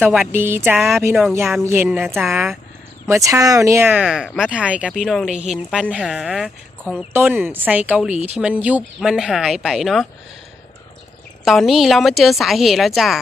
สวัสดีจ้าพี่น้องยามเย็นนะจ้าเมื่อเช้าเนี่ยมาถ่ายกับพี่น้องได้เห็นปัญหาของต้นไทรเกาหลีที่มันยุบมันหายไปเนาะตอนนี้เรามาเจอสาเหตุแล้วจ้า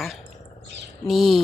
นี่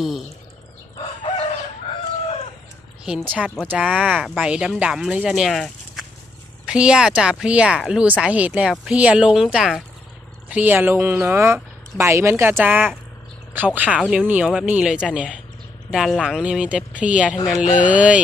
เห็นชัดว่าจ้าใบดำๆเลยจ้ะเนี่ยเพลียจ้าเพลียรู้สาเหตุแล้วเพลียลงจ้าเพลียลงเนาะใบมันก็จะ ขาวๆเหนียวๆแบบนี้เลยจ้ะเนี่ย ด้านหลังเนี่ยมีแต่เพลียทั้งนั้นเลย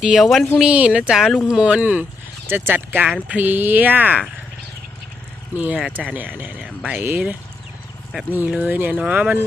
เดี๋ยววันพรุ่งนี้นะจ๊ะลุงมนจะจัดการเพลียเนี่ยจ้ะเนี่ยเนี่ยเนี่ยใบแบบนี้เลยเนี่ยเนาะมัน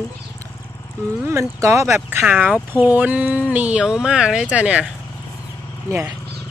มันเก็แบบขาวโพนเหนียวมากเลยจ้ะเนี่ย เนี่ย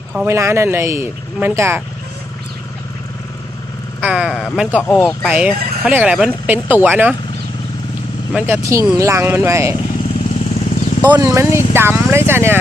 พอเวลานั้นไอ้มันก็อ่ามันก็ออกไปเขาเรียกอะไรมันเป็นตัวเนาะ มันก็ทิ้งลังมันไว้ ต้นมันนี่ดำเลยจ้ะเนี่ย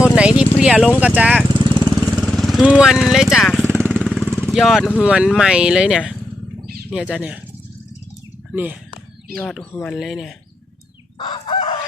ต้นไหนที่เพลียลงก็จะหวนเลยจ้ะ ยอดหวนใหม่เลยเนี่ย เนี่ยจ้ะเนี่ย เนี่ย ยอดหวนเลยเนี่ย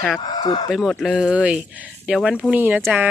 หักกุดไปหมดเลย เดี๋ยววันพรุ่งนี้นะจ๊ะ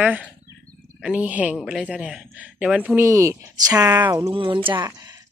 อันนี้แห้งไปเลยจ้ะเนี่ย เดี๋ยววันพรุ่งนี้เช้าลุงมนจะ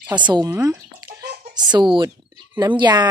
ผสม สูตรน้ำยา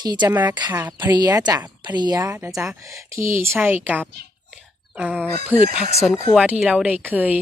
ที่จะมาขาเพลียจากเพลียนะจ๊ะที่ใช่กับเอ่อพืชผักสวนครัวที่เราได้เคย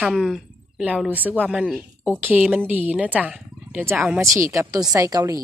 ทำเรารู้สึกว่ามันโอเคมันดีนะจ๊ะเดี๋ยวจะเอามาฉีดกับต้นไทรเกาหลี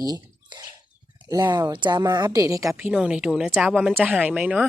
แล้วจะมาอัปเดตให้กับพี่น้องได้ดูนะจ๊ะว่ามันจะหายไหมเนาะ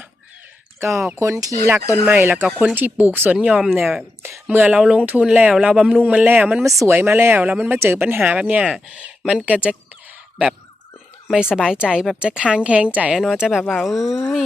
ก็คนที่รักต้นไม้แล้วก็คนที่ปลูกสวนยอมเนี่ย เมื่อเราลงทุนแล้ว เราบำรุงมันแล้ว มันมาสวยมาแล้ว แล้วมันมาเจอปัญหาแบบเนี้ยมันก็จะแบบไม่สบายใจแบบจะค้างแข้งใจอะเนาะจะแบบว่าอุ้ย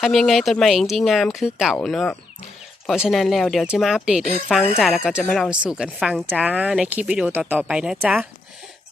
ทำยังไงต้นไม้เองจีงามคือเก่าเนาะเพราะฉะนั้นแล้วเดี๋ยวจะมาอัปเดตให้ฟังจ้าแล้วก็จะมาเล่าสู่กันฟังจ้าในคลิปวิดีโอต่อๆไปนะจ๊ะ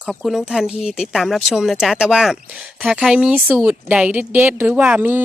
ขอบคุณทุกท่านที่ติดตามรับชมนะจ๊ะแต่ว่าถ้าใครมีสูตรใดเด็ด ๆ หรือว่ามี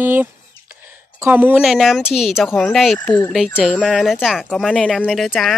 ข้อมูลแนะนำที่เจ้าของได้ปลูกได้เจอมานะจ๊ะก็มาแนะนำในเด้อจ้า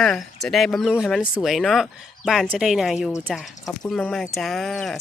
จะได้บำรุงให้มันสวยเนาะบ้านจะได้นาอยู่จ้ะขอบคุณมาก ๆ จ้า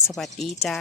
สวัสดีจ้า